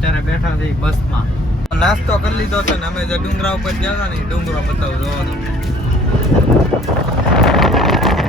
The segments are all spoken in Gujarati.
અત્યારે બેઠા છે બસમાં. નાસ્તો કરી લીધો છે ને અમે જે ડુંગરા ઉપર ગયા હતા ને ડુંગરો બતાવું જોવો તો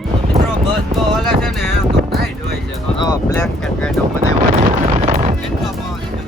તો મિત્રો, બસ તો ઓલે છે ને તો ટાઈટ હોય છે. તો જો બ્લેન્કેટ કાઢો બધા એટલો પવન છે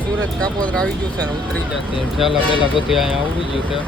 સુરત કાપોદર આવી ગયું છે ને, ઉતરી જશે. ઠેલા પેલા બધી અહીંયા આવી ગયું છે.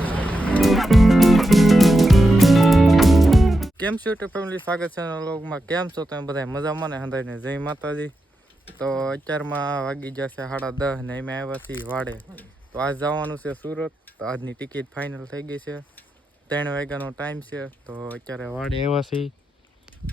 કેમ છો, યુટ્યુબ ફેમિલી? સ્વાગત છે લોગમાં કેમ છો તમે બધા મજામાં ને? હંધાઈને જય માતાજી. તો અત્યારમાં વાગી જશે સાડા દસ ને એમાં આવ્યા છીએ વાડે. તો આજ જવાનું છે સુરત. તો આજની ટિકિટ ફાઇનલ થઈ ગઈ છે. ત્રણ વાગ્યાનો ટાઈમ છે. તો અત્યારે વાડે આવ્યા છીએ.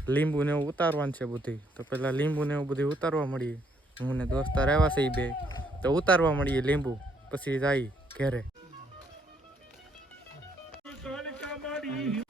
લીંબુ ને એવું ઉતારવાનું છે બધી તો પહેલાં લીંબુ ને એવું બધું ઉતારવા મળીએ. હું ને દોસ્તાર આવ્યા છે બે. તો ઉતારવા મળીએ લીંબુ. પછી જાય ઘરે.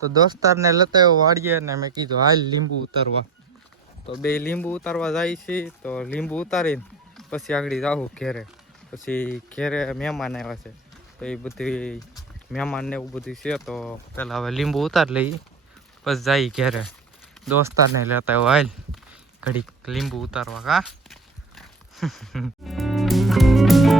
તો દોસ્તારને લતાયો વાળીએ ને મેં કીધું, હાલ લીંબુ ઉતારવા. તો બે લીંબુ ઉતારવા જાય છે, તો લીંબુ ઉતારીને પછી આગળ જાઉં ઘેરે. પછી ઘેરે મહેમાન આવ્યા છે, તો એ બધી મહેમાનને એવું બધું છે, તો પહેલાં હવે લીંબુ ઉતાર લઈ પછી જાય ઘેરે. દોસ્તારને લેતા હોય હાલ. ઘડીક લીંબુ ઉતારવા કા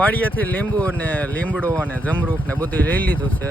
વાડિયાથી લીંબુ ને લીમડો અને જમરૂખ ને બધું લઈ લીધું છે.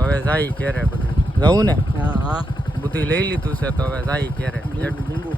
તો હવે જાય ઘેરે બધું. જવું ને? હા હા. બધું લઈ લીધું છે તો હવે જાય ઘેરે. લીંબુ લીંબુ.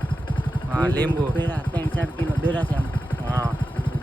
હા લીંબુ ત્રણ ચાર કિલો બેરા છે હા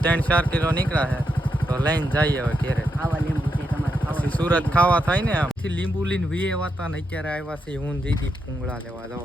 ત્રણ ચાર કિલો નીકળ્યા છે. તો લઈને જઈએ હવે ઘેરે. આવા લીંબુ છે તમારે ખાવા સુરત ખાવા થાય ને આમ. પછી લીંબુ લઈને વીએ વાતા ને અત્યારે આવ્યા છે હું જઈતી પૂંગળા લેવા દો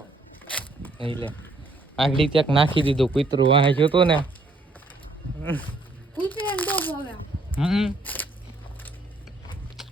લે. આગળી ત્યાં નાખી દીધું કૂતરું વાહે જોતો ને.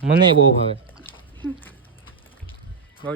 મને બહુ ભાવે.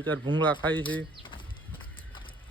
ચાર ભૂંગળા ખાઈ છે.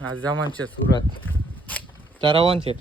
આ જવાન છે સુરત. તારા આવવાનું છે?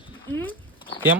કેમ?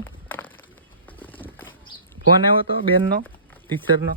ફોન આવ્યો તો બેનનો ટીચરનો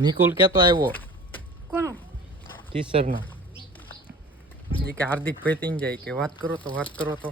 નિકુલ કહેતો આવ્યો? કોનો? ટીચરનો એ કે હાર્દિક ભેતીને જાય કે વાત કરો તો વાત કરો તો.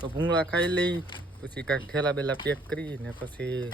તો ભૂંગળા ખાઈ લઈ પછી કાંઈક ઠેલા બેલા પેક કરી ને પછી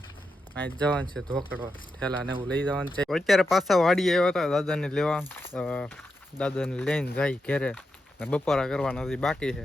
અહીં જવાનું છે ધોકડવા. ઠેલા ને એવું લઈ જવાનું છે. અત્યારે પાછા વાડી આવ્યા હતા દાદાને લેવા. દાદાને લઈને જાય ઘેરે. ને બપોરા કરવાના હજી બાકી છે.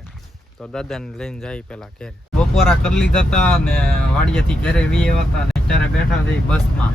તો દાદાને લઈને જાય પેલા ઘેરે. બપોરા કરી લીધા હતા ને વાડિયાથી ઘરે વી આવ્યા હતા ને અત્યારે બેઠા છે બસમાં.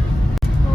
તો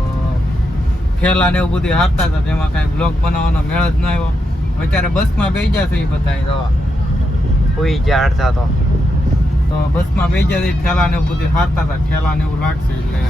ઠેલા ને એવું બધું હારતા હતા તેમાં કાંઈ બ્લોગ બનાવવાનો મેળ જ ન આવ્યો. અત્યારે બસમાં બેસી જશે એ બધા દવા કોઈ ગયા અડધા તો. તો બસમાં બે જશે ઠેલા ને એવું બધું હારતા હતા ઠેલા ને એવું લાગશે એટલે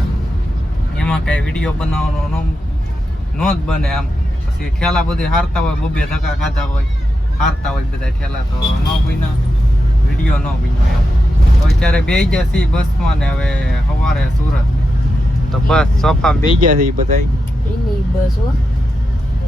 એમાં. કાંઈ વીડિયો બનાવવાનો નો જ બને આમ. પછી ઠેલા બધી હારતા હોય બબે ધક્કા ખાધા હોય હારતા હોય બધા ઠેલા તો ન બન્યા. વીડિયો ન બન્યો એમ. તો અત્યારે બેસી જશે બસમાં ને હવે સવારે સુરત. તો બસ સોફામાં બે ગયા છે બધા. એની બસ હો.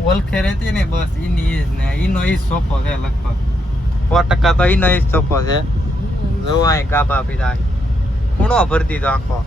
ઓળખે રહેતી ને બસ એની એ જ ને એનો એ સોફો છે લગભગ. સો ટકા તો એનો એ સોફો છે. જો અહીં ગાભા પીધા ખૂણો ભરી દીધો આખો.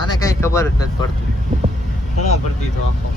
આને કઈ ખબર જ નથી પડતી. ખૂણો ભરી દીધો આખો.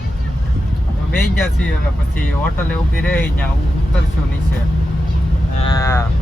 તો બે જશે હવે પછી હોટલે ઊભી રહી ત્યાં ઉતરશું નીચે.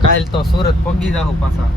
કાલ તો સુરત પગી જાવ પાછા.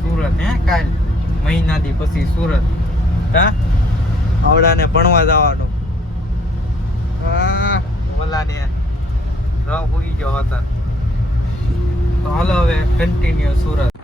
સુરત હે કાલ. મહિના દી પછી સુરત. હા? આવડાને ભણવા જવાનું. ઓલાને રંગ ઉગી ગયો હતા. તો હાલો હવે કન્ટિન્યુ સુરત.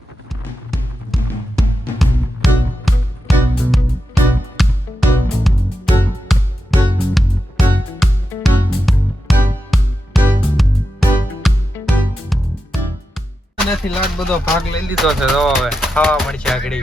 લાટ બધો ભાગ લઈ લીધો છે. તો હવે ખાવા મળશે આગળ.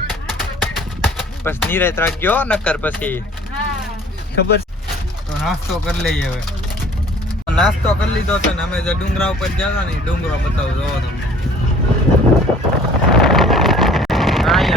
બસ નિરાત રાખજો નકર પછી ખબર છે? તો નાસ્તો કરી લઈએ હવે. નાસ્તો કરી લીધો છે ને અમે જે ડુંગરા ઉપર હતા ને ડુંગરો બતાવું, જોવો તમે.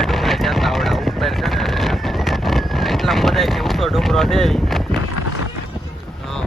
ડુંગરા જતા આવડા ઉપર છે ને. એટલા બધા કે ઊંચો ડુંગરો છે ઈ. હા.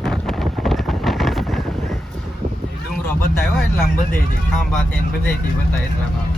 ઈ હોય બતાવ્યો એટલા આમ બધે થી ખાંભા થી ને બધે થી બતાય એટલામાં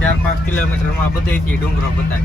ચાર પાંચ કિલોમીટરમાં બધે થી ડુંગરો બતાય.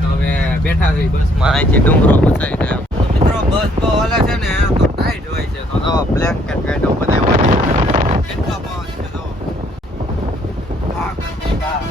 તો હવે બેઠા છે બસમાં અહીંથી ડુંગરો બતાવી દે મિત્રો બસ તો ઓલે છે ને તો ટાઈટ હોય છે. તો જો બ્લેન્કેટ કાઢો બધા હોય કેટલો પવન છે જો.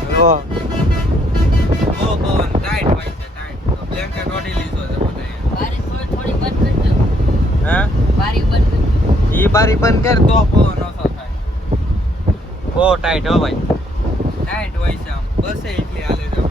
જો. બહુ પવન ટાઈટ હોય છે ટાઈટ તો બ્લેન્કેટ ઓઢી લીધો છે બધા બારી હે? બારી બંધ કરજો ઈ બારી બંધ કર તો બહુ ટાઈટ હો ભાઈ. ટાઈટ હોય છે આમ. બસે એટલી હાલે છે.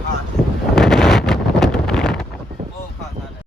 બહુ ખાસ હાલે.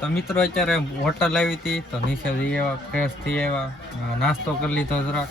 તો મિત્રો અત્યારે હોટલ આવી હતી તો નીચે જઈ આવ્યા ફ્રેશ થઈ આવ્યા. નાસ્તો કરી લીધો જરાક.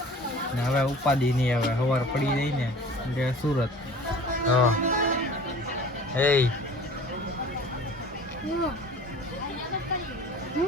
ને હવે ઉપાધિ નહીં હવે સવાર પડી જાય ને એટલે સુરત. હા. એ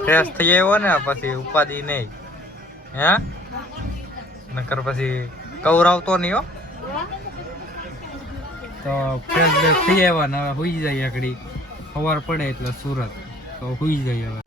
ફ્રેશ થઈ આવ્યો ને પછી ઉપાધિ નહીં. હે? નકર પછી કવરાવતો નહીં હો. તો ફ્રેશ બે થઈ આવ્યા ને હવે હુઈ જાય આગળ સવાર પડે એટલે સુરત. તો હુઈ જાય હવે.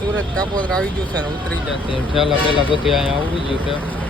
સુરત કાપોદર આવી ગયું છે ને ઉતરી જશે. ઠેલા પેલા બધી અહીંયા આવી ગયું છે.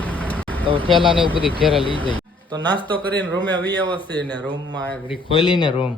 તો ઠેલા ને એવું બધી ઘેરે લઈ જાય. તો નાસ્તો કરીને રૂમે આવી આવશે ને રૂમમાં બધી ખોલીને રૂમ.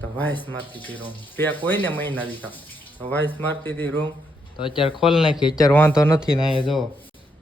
તો વાઇસ મારતી હતી રૂમ. પેક કોઈને મહિના દીધા. તો વાઇસ મારતી હતી રૂમ. તો અત્યારે ખોલ નાખી. અત્યારે વાંધો નથી ને અહીંયા જો.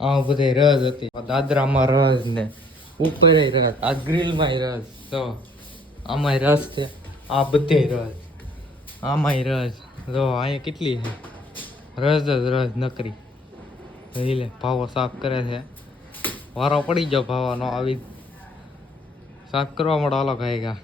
આ બધે રસ હતી. દાદરામાં રસ ને ઉપર રસ આ ગ્રીલમાં રસ તો આમાંય રસ છે. આ બધે રસ આમાંય રસ જો, અહીંયા કેટલી છે? રસ જ રસ નકરી. તો લે ભાવો સાફ કરે છે. વારો પડી ગયો ભાવાનો આવી સાફ કરવા મળો અલગ આવેગા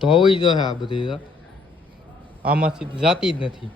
ધોવી જો છે આ બધી તો. આમાંથી જાતી જ નથી.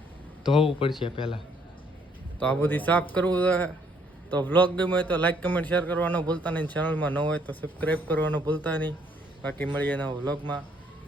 ધોવું પડશે પહેલાં. તો આ બધી સાફ કરવું છે. તો બ્લોગ ગમ્યો હોય તો લાઈક કમેન્ટ શેર કરવાનો ભૂલતા નહીં. ચેનલમાં ન હોય તો સબસ્ક્રાઈબ કરવાનું ભૂલતા નહીં. બાકી મળીએ નવા વ્લોગમાં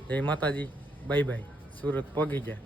જય માતાજી. બાય બાય સુરત પગી જાય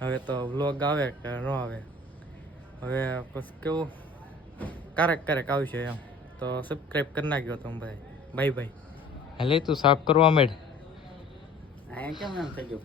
હવે તો વ્લોગ આવે કે ન આવે? હવે પછી કેવું? ક્યારેક ક્યારેક આવશે એમ. તો સબસ્ક્રાઈબ કરી નાખ્યો તો ભાઈ. ભાઈ ભાઈ હાલે તું સાફ કરવા મેડ. થઈ ગયું?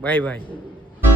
Bye bye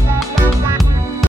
Bye.